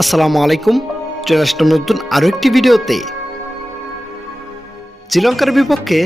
আসসালামু আলাইকুম। চলে আসলাম নতুন আরও একটি ভিডিওতে। শ্রীলঙ্কার বিপক্ষে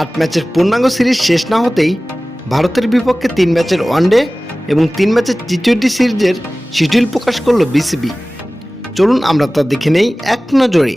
আট ম্যাচের পূর্ণাঙ্গ সিরিজ শেষ না হতেই ভারতের বিপক্ষে তিন ম্যাচের ওয়ানডে এবং তিন ম্যাচের টি টোয়েন্টি সিরিজের শিডিউল প্রকাশ করল বিসিবি। চলুন আমরা তা দেখে নেই এক নজরে।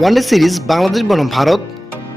ওয়ানডে সিরিজ বাংলাদেশ বনাম ভারত,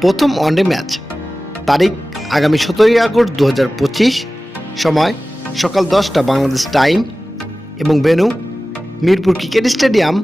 প্রথম ওয়ানডে ম্যাচ। তারিখ আগামী সতেরোই আগস্ট দু হাজার পঁচিশ। সময় সকাল দশটা বাংলাদেশ টাইম এবং venue Mirpur cricket stadium,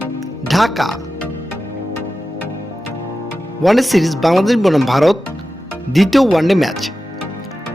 Dhaka. One day series Bangladesh বনাম ভারত, দ্বিতীয় ওয়ানডে ম্যাচ।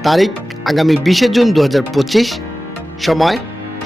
তারিখ আগামী বিশে জুন দু হাজার পঁচিশ, সময়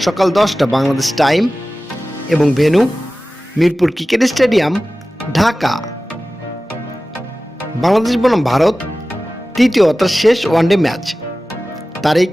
সকাল দশটা বাংলাদেশ টাইম এবং venue Mirpur cricket stadium, Dhaka. Bangladesh বনাম ভারত, তৃতীয় অর্থাৎ শেষ ওয়ানডে ম্যাচ। তারিখ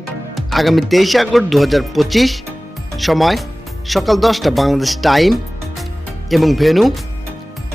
আগামী তেইশে আগস্ট দু হাজার পঁচিশ, সময় সকাল দশটা বাংলাদেশ টাইম এবং venue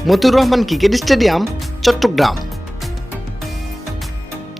Motiur Rahman cricket stadium, Chattogram.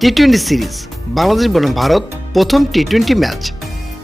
T twenty series, Bangladesh বনাম ভারত, প্রথম টি টোয়েন্টি ম্যাচ।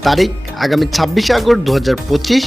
তারিখ আগামী ছাব্বিশে আগস্ট দু হাজার পঁচিশ,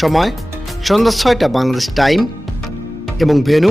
সময় সন্ধ্যা ছয়টা বাংলাদেশ টাইম এবং venue,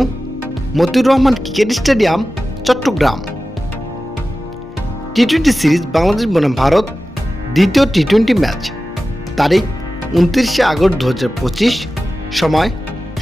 Motiur Rahman cricket stadium, Chattogram. T twenty series, Bangladesh বনাম ভারত, দ্বিতীয় টি টোয়েন্টি ম্যাচ। তারিখ উনত্রিশে আগস্ট দু পঁচিশ, সময়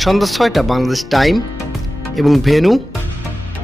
সন্ধ্যা ছয়টা বাংলাদেশ টাইম এবং venue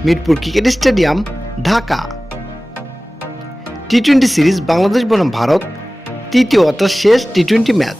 Mirpur cricket stadium, Dhaka. T twenty series Bangladesh বনাম ভারত, তৃতীয় অর্থাৎ শেষ টি টোয়েন্টি ম্যাচ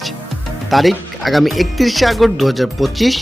তারিখ আগামী একত্রিশে আগস্ট দু পঁচিশ,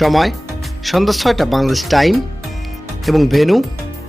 সময় সন্ধ্যা ছয়টা বাংলাদেশ টাইম এবং venue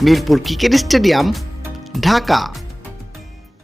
Mirpur cricket stadium, Dhaka.